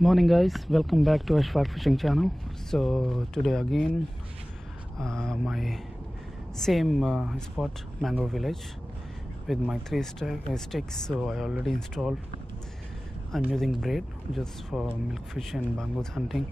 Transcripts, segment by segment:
morning guys. Welcome back to ashfaq fishing channel. So today again uh, my same uh, spot mangrove village with my three st- uh, sticks. So i already installed i'm using braid just for milkfish and bangus hunting.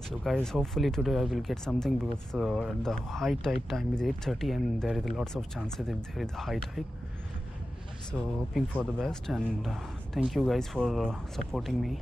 So guys hopefully today i will get something because uh, the high tide time is 8.30 and there is lots of chances if there is high tide. So hoping for the best and uh, thank you guys for uh, supporting me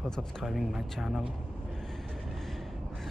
for subscribing my channel.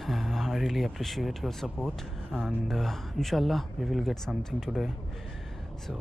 Uh, i really appreciate your support and uh, inshallah we will get something today. So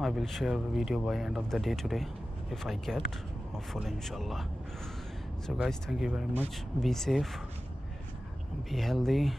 i will share a video by end of the day today if i get hopefully inshallah. So guys thank you very much. Be safe be healthy.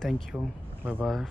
Thank you. Bye bye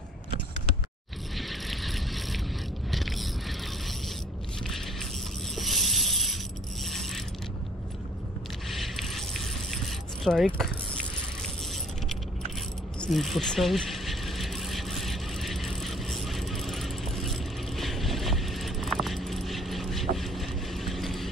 strike. Input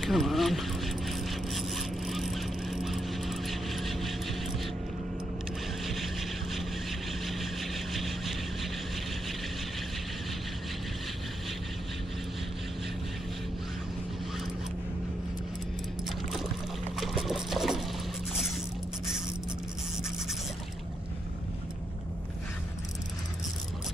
come on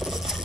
come on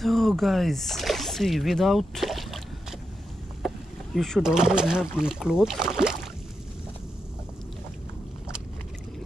so guys see without you should always have one cloth.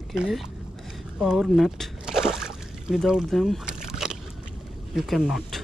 Okay or net without them you cannot.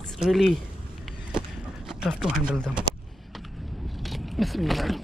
It's really tough to handle them. Bismillah.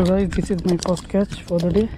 So guys, this is my first catch for the day.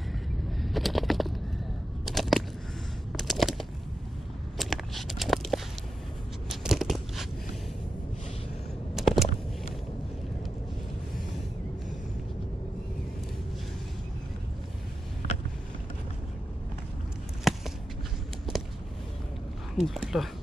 Alhamdulillah.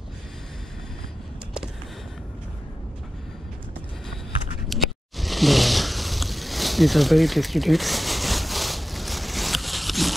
These are very tasty dates.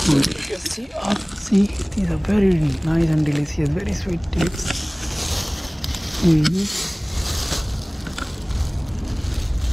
You can see, uh, see, these are very nice and delicious, very sweet dates. Mhm.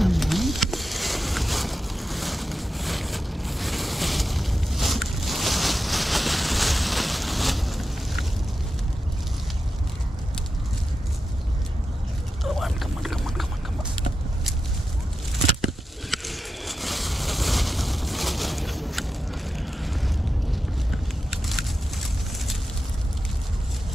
Mhm.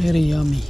Very yummy.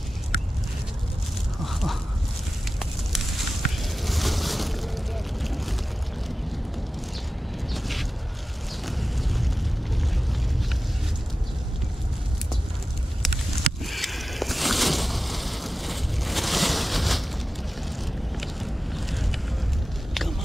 Come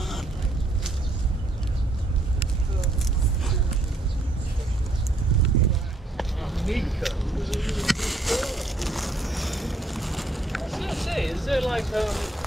on. like um,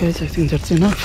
guys, I think that's enough.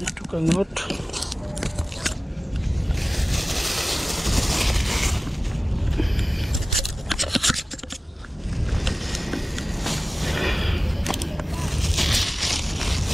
It took a lot.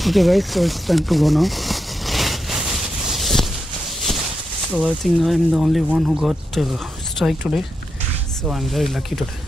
Okay, guys, so it's time to go now. So I think I'm the only one who got uh, strike today. So I'm very lucky today.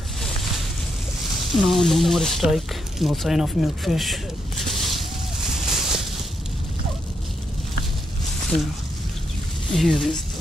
No, no more strike. No sign of milkfish. So here is